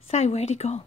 Sai, where'd he go?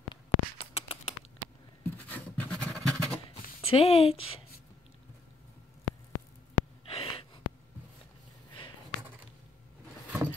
Twitch.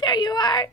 There you are.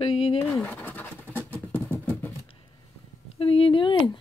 What are you doing? What are you doing?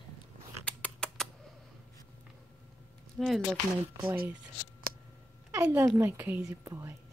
I love my boys. I love my crazy boys.